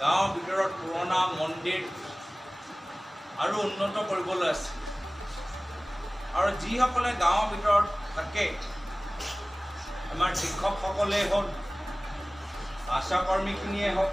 গাঁৱৰ ভিতৰত পুৰণা মন্দিৰ আৰু উন্নত কৰিবলৈ আছে। আৰু যিসকলে গাঁৱৰ ভিতৰত থাকে আমাৰ শিক্ষকসকলেই হওক আশাকৰ্মীখিনিয়ে হওক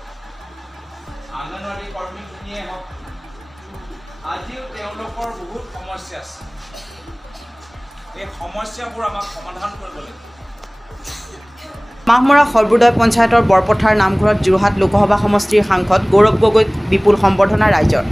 আংগনবাড়ী কৰ্মীখিনিয়ে হওক আজিও তেওঁলোকৰ বহুত সমস্যা আছে। এই সমস্যাবোৰ আমাক সমাধান কৰিব লাগিব। মাহমৰা সৰ্বোদয় পঞ্চায়তৰ বৰপথাৰ নামঘৰত যোৰহাট লোকসভা সমষ্টিৰ সাংসদ গৌৰৱ গগৈক বিপুল সম্বৰ্ধনা ৰাইজৰ।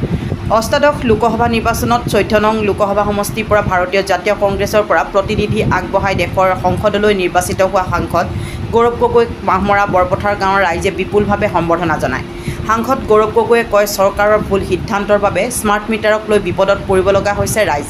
অষ্টাদশ লোকসভা নিৰ্বাচনত চৈধ্য নং লোকসভা সমষ্টিৰ পৰা ভাৰতীয় জাতীয় কংগ্ৰেছৰ পৰা প্ৰতিনিধি আগবঢ়াই দেশৰ সংসদলৈ নিৰ্বাচিত হোৱা সাংসদ গৌৰৱ গগৈক মাহমৰা বৰপথাৰ গাঁৱৰ ৰাইজে বিপুলভাৱে সম্বৰ্ধনা জনায়। সাংসদ গৌৰৱ গগৈয়ে কয় চৰকাৰৰ ভুল সিদ্ধান্তৰ বাবে স্মাৰ্ট মিটাৰক লৈ বিপদত পৰিব লগা হৈছে ৰাইজ।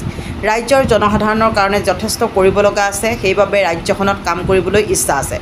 ৰাজ্যৰ জনসাধাৰণৰ কাৰণে যথেষ্ট কৰিব লগা আছে সেইবাবে ৰাজ্যখনত কাম কৰিবলৈ ইচ্ছা আছে।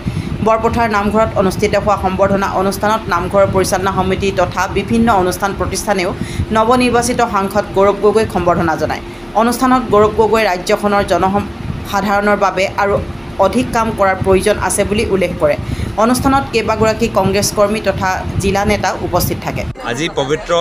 বৰপথাৰ নামঘৰত অনুষ্ঠিত হোৱা সম্বৰ্ধনা অনুষ্ঠানত নামঘৰৰ পৰিচালনা সমিতি তথা বিভিন্ন অনুষ্ঠান প্ৰতিষ্ঠানেও নৱনিৰ্বাচিত সাংসদ গৌৰৱ গগৈক সম্বৰ্ধনা জনায়। অনুষ্ঠানত গৌৰৱ গগৈ ৰাজ্যখনৰ জনসাধাৰণৰ বাবে আৰু অধিক কাম কৰাৰ প্ৰয়োজন আছে বুলি উল্লেখ কৰে। অনুষ্ঠানত কেইবাগৰাকী কংগ্ৰেছ কৰ্মী তথা জিলা নেতা উপস্থিত থাকে। আজি পবিত্ৰ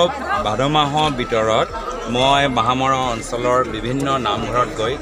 ভাদ মাহৰ ভিতৰত মই মাহামৰা অঞ্চলৰ বিভিন্ন নামঘৰত গৈ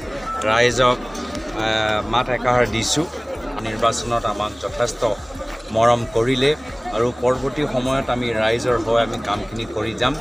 ৰাইজক মাত একাষাৰ দিছোঁ। নিৰ্বাচনত আমাক যথেষ্ট মৰম কৰিলে আৰু পৰৱৰ্তী সময়ত আমি ৰাইজৰ হৈ আমি কামখিনি কৰি যাম।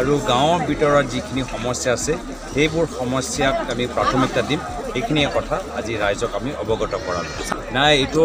আৰু গাঁৱৰ ভিতৰত যিখিনি সমস্যা আছে সেইবোৰ সমস্যাক আমি প্ৰাথমিকতা দিম। সেইখিনিয়ে কথা। আজি ৰাইজক আমি অৱগত কৰালোঁ। নাই এইটো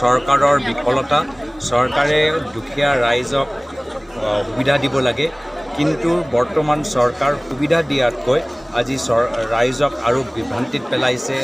চৰকাৰৰ বিফলতা। চৰকাৰে দুখীয়া ৰাইজক সুবিধা দিব লাগে। কিন্তু বৰ্তমান চৰকাৰ সুবিধা দিয়াতকৈ আজি চৰ ৰাইজক আৰু বিভ্ৰান্তিত পেলাইছে।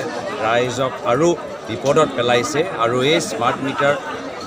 ৰাইজক আৰু বিপদত পেলাইছে আৰু এই স্মাৰ্ট মিটাৰ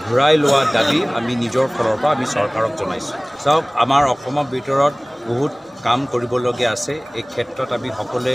ঘূৰাই লোৱা দাবী আমি নিজৰ ফালৰ পৰা আমি চৰকাৰক জনাইছোঁ। চাওক আমাৰ অসমৰ ভিতৰত বহুত কাম কৰিবলগীয়া আছে। এই ক্ষেত্ৰত আমি সকলোৱে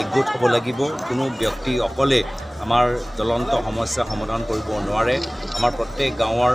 একগোট হ'ব লাগিব। কোনো ব্যক্তি অকলে আমাৰ জ্বলন্ত সমস্যা সমাধান কৰিব নোৱাৰে। আমাৰ প্ৰত্যেক গাঁৱৰ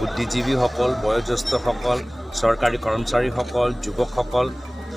বুদ্ধিজীৱীসকল বয়োজ্যেষ্ঠসকল চৰকাৰী কৰ্মচাৰীসকল যুৱকসকল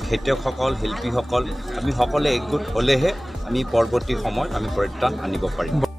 খেতিয়কসকল শিল্পীসকল আমি সকলোৱে একগোট হ'লেহে আমি পৰৱৰ্তী সময়ত আমি পৰিত্ৰাণ আনিব পাৰিম।